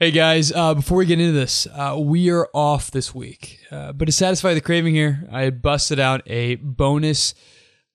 Hey guys, uh, before we get into this, uh, we are off this week. Uh, but to satisfy the craving here, I busted out a bonus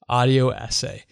audio essay.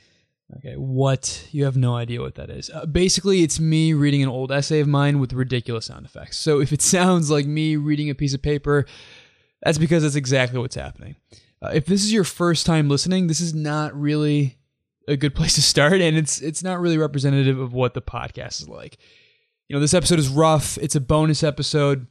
Okay, what? You have no idea what that is. Uh, basically, it's me reading an old essay of mine with ridiculous sound effects. So if it sounds like me reading a piece of paper, that's because that's exactly what's happening. Uh, if this is your first time listening, this is not really a good place to start, and it's it's not really representative of what the podcast is like you know, this episode is rough. It's a bonus episode.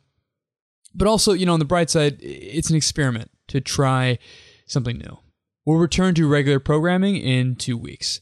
But also, you know, on the bright side, it's an experiment to try something new. We'll return to regular programming in two weeks.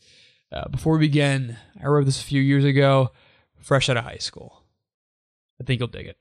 Uh, before we begin, I wrote this a few years ago, fresh out of high school. I think you'll dig it.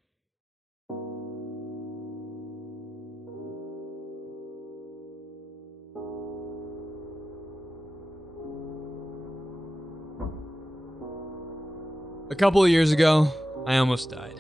Couple of years ago, I almost died.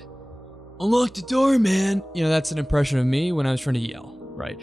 Unlock the door, man! You know, that's an impression of me when I was trying to yell, right?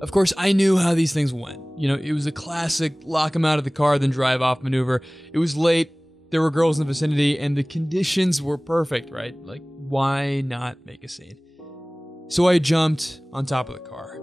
Of course, I knew how these things went. You know, it was a classic lock him out of the car, then drive off maneuver. It was late, there were girls in the vicinity, and the conditions were perfect, right? Like, why not make a scene? So I jumped on top of the car.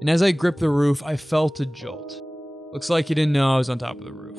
And as I gripped the roof, I felt a jolt. Looks like he didn't know I was on top of the roof.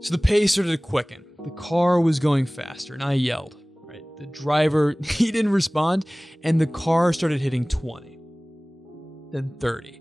So the pace started to quicken. The car was going faster, and I yelled. Right, the driver he didn't respond, and the car started hitting 20, then 30.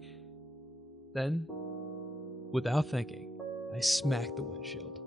Then, without thinking, I smacked the windshield.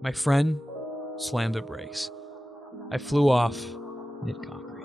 My friend slammed the brakes. I flew off hit concrete.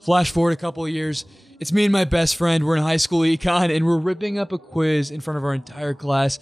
Flash forward a couple of years, it's me and my best friend. We're in high school econ and we're ripping up a quiz in front of our entire class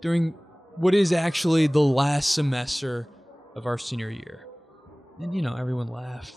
during what is actually the last semester of our senior year. And you know, everyone laughed.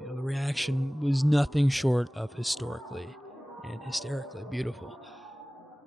You know, the reaction was nothing short of historically and hysterically beautiful.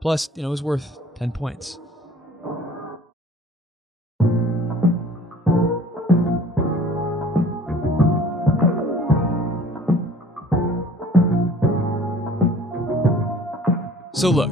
Plus, you know, it was worth 10 points. So, look,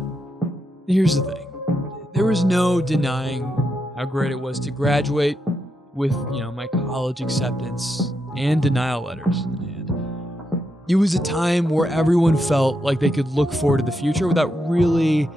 here's the thing there was no denying how great it was to graduate with, you know, my college acceptance and denial letters in hand. It was a time where everyone felt like they could look forward to the future without really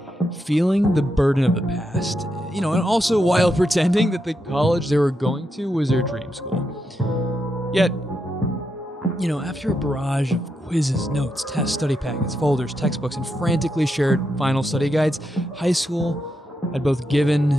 feeling the burden of the past. You know, and also while pretending that the college they were going to was their dream school. Yet, you know, after a barrage of quizzes, notes, tests, study packets, folders, textbooks, and frantically shared final study guides, high school had both given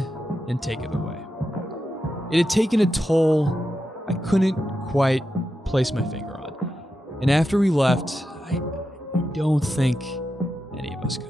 and taken away. It had taken a toll I couldn't quite place my finger on. And after we left, I don't think any of us could.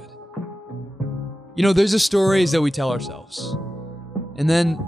You know, there's the stories that we tell ourselves, and then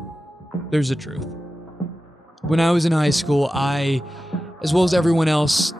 there's the truth. When I was in high school, I as well as everyone else,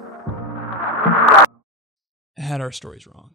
had our stories wrong.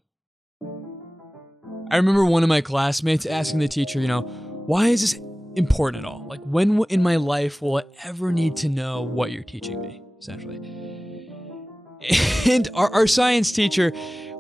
I remember one of my classmates asking the teacher, you know, why is this important at all? Like, when in my life will I ever need to know what you're teaching me, essentially? And our, our science teacher,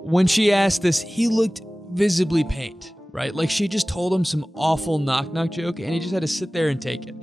when she asked this, he looked visibly pained, right? Like she just told him some awful knock knock joke and he just had to sit there and take it.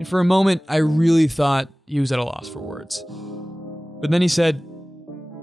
And for a moment, I really thought he was at a loss for words. But then he said,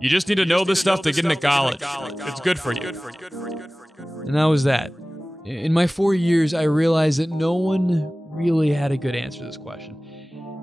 You just need to know this stuff to get into college. It's good for you. And that was that. In my four years, I realized that no one really had a good answer to this question.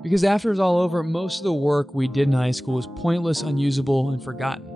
Because after it's all over, most of the work we did in high school was pointless, unusable, and forgotten.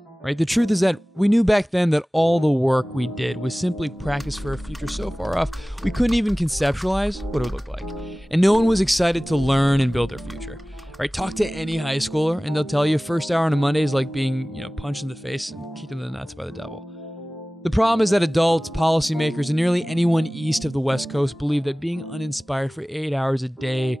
Right? The truth is that we knew back then that all the work we did was simply practice for a future so far off, we couldn't even conceptualize what it would look like. And no one was excited to learn and build their future. Right? Talk to any high schooler and they'll tell you first hour on a Monday is like being, you know, punched in the face and kicked in the nuts by the devil. The problem is that adults, policymakers, and nearly anyone east of the West Coast believe that being uninspired for eight hours a day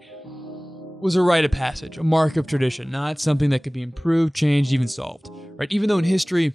was a rite of passage, a mark of tradition, not something that could be improved, changed, even solved. Right? Even though in history,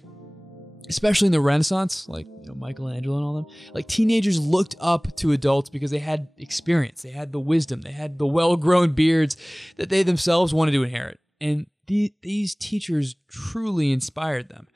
especially in the Renaissance, like you know Michelangelo and all them, like teenagers looked up to adults because they had experience, they had the wisdom, they had the well-grown beards that they themselves wanted to inherit, and the, these teachers truly inspired them,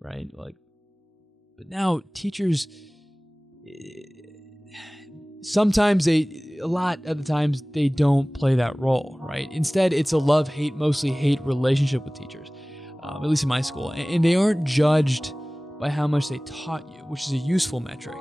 right? Like, but now teachers, sometimes they, a lot of the times, they don't play that role, right? Instead, it's a love hate, mostly hate relationship with teachers, um, at least in my school. And, and they aren't judged by how much they taught you, which is a useful metric,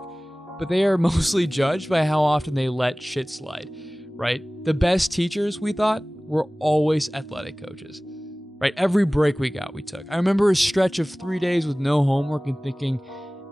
but they are mostly judged by how often they let shit slide, right? The best teachers, we thought, were always athletic coaches right? Every break we got, we took. I remember a stretch of three days with no homework and thinking,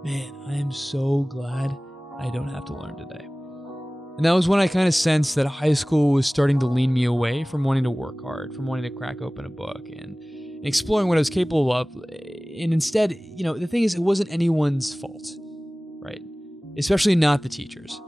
man, I am so glad I don't have to learn today. And that was when I kind of sensed that high school was starting to lean me away from wanting to work hard, from wanting to crack open a book and exploring what I was capable of. And instead, you know, the thing is, it wasn't anyone's fault, right? Especially not the teachers.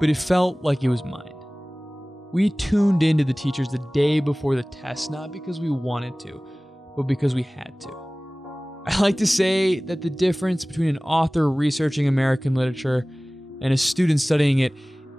But it felt like it was mine. We tuned into the teachers the day before the test, not because we wanted to, but because we had to. I like to say that the difference between an author researching American literature and a student studying it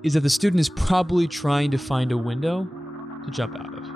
is that the student is probably trying to find a window to jump out of.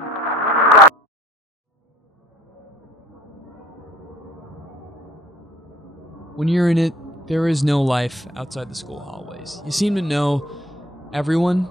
When you're in it, there is no life outside the school hallways. You seem to know everyone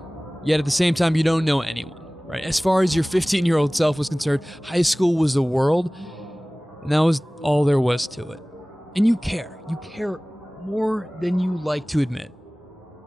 Yet at the same time, you don't know anyone, right? As far as your 15 year old self was concerned, high school was the world, and that was all there was to it. And you care. You care more than you like to admit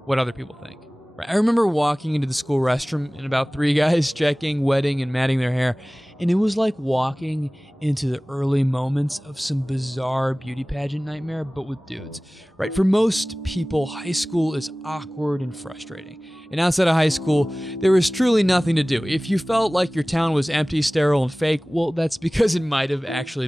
what other people think. I remember walking into the school restroom and about three guys checking, wetting, and matting their hair, and it was like walking into the early moments of some bizarre beauty pageant nightmare, but with dudes. Right? For most people, high school is awkward and frustrating. And outside of high school, there is truly nothing to do. If you felt like your town was empty, sterile, and fake, well, that's because it might have actually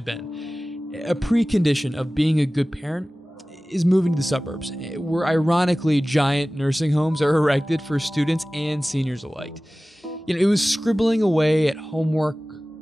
been. A precondition of being a good parent is moving to the suburbs, eh, where ironically giant nursing homes are erected for students and seniors alike. You know, it was scribbling away at homework,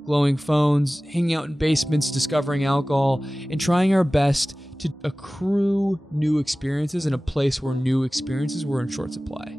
glowing phones, hanging out in basements, discovering alcohol, and trying our best to accrue new experiences in a place where new experiences were in short supply.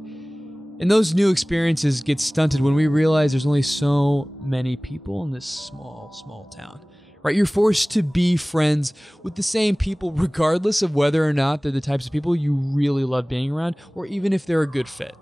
And those new experiences get stunted when we realize there's only so many people in this small, small town right? You're forced to be friends with the same people, regardless of whether or not they're the types of people you really love being around, or even if they're a good fit.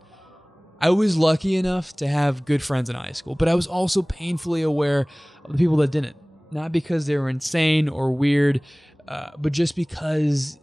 I was lucky enough to have good friends in high school, but I was also painfully aware of the people that didn't. Not because they were insane or weird, uh, but just because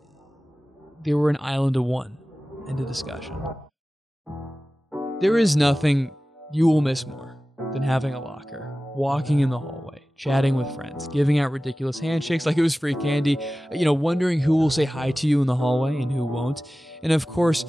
they were an island of one. End of discussion. There is nothing you will miss more than having a locker, walking in the hallway, chatting with friends, giving out ridiculous handshakes like it was free candy, you know, wondering who will say hi to you in the hallway and who won't. And of course,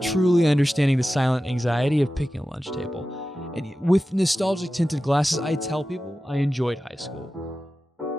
truly understanding the silent anxiety of picking a lunch table. And with nostalgic tinted glasses, I tell people I enjoyed high school.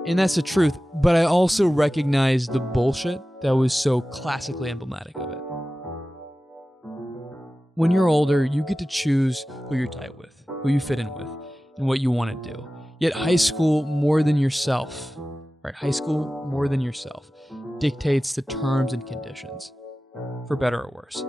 And that's the truth, but I also recognize the bullshit that was so classically emblematic of it. When you're older, you get to choose who you're tight with, who you fit in with, and what you want to do. Yet high school more than yourself, right? High school more than yourself dictates the terms and conditions, for better or worse.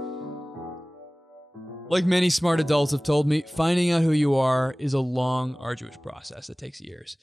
Like many smart adults have told me, finding out who you are is a long, arduous process that takes years.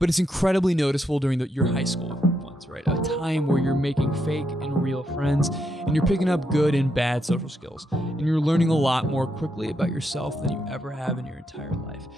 But it's incredibly noticeable during the, your high school months, right? A time where you're making fake and real friends, and you're picking up good and bad social skills, and you're learning a lot more quickly about yourself than you ever have in your entire life.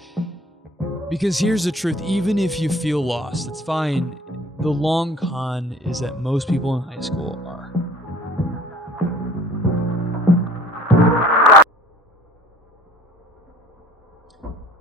Because here's the truth even if you feel lost, it's fine. The long con is that most people in high school are.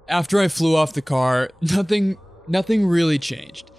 After I flew off the car, nothing nothing really changed.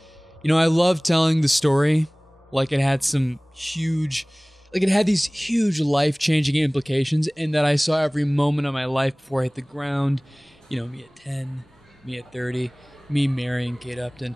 You know, I love telling the story like it had some huge like it had these huge life-changing implications and that I saw every moment of my life before I hit the ground. You know, me at 10, me at 30, me marrying Kate Upton.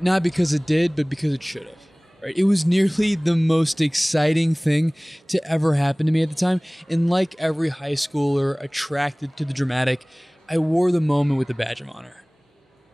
Not because it did, but because it should have. Right? It was nearly the most exciting thing to ever happen to me at the time. And like every high schooler attracted to the dramatic, I wore the moment with a badge of honor.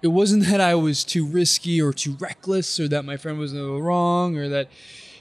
It wasn't that I was too risky or too reckless or that my friend was wrong or that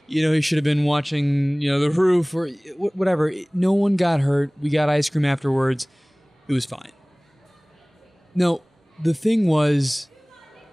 you know he should have been watching you know the roof or whatever. No one got hurt. We got ice cream afterwards. It was fine. No, the thing was,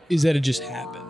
is that it just happened.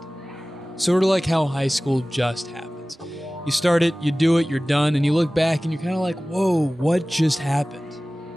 Sort of like how high school just happens. You start it, you do it, you're done, and you look back and you're kind of like, whoa, what just happened?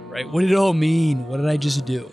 Right? What did it all mean? What did I just do?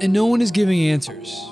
And no one is giving answers.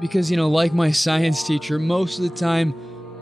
Because, you know, like my science teacher, most of the time,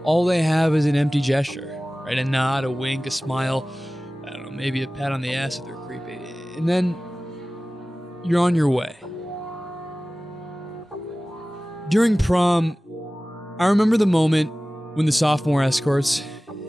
all they have is an empty gesture, right? A nod, a wink, a smile, I don't know, maybe a pat on the ass if they're creepy. And then you're on your way. During prom, I remember the moment when the sophomore escorts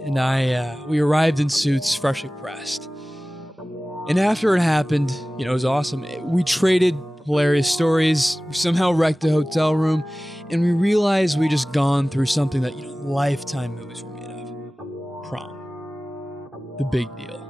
and I uh, we arrived in suits, freshly pressed. And after it happened, you know, it was awesome. We traded hilarious stories. Somehow wrecked the hotel room, and we realized we just gone through something that you know lifetime movies were made of. Prom, the big deal.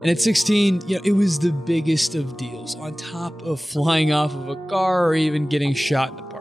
And at 16, you know, it was the biggest of deals, on top of flying off of a car or even getting shot in the.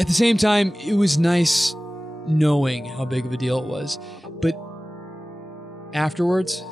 At the same time, it was nice knowing how big of a deal it was. But afterwards,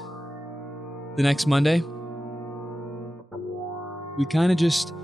the next Monday, we kind of just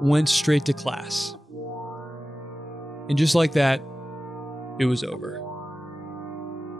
went straight to class. And just like that, it was over.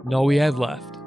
And all we had left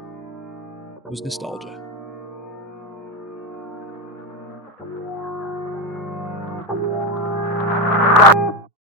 was nostalgia.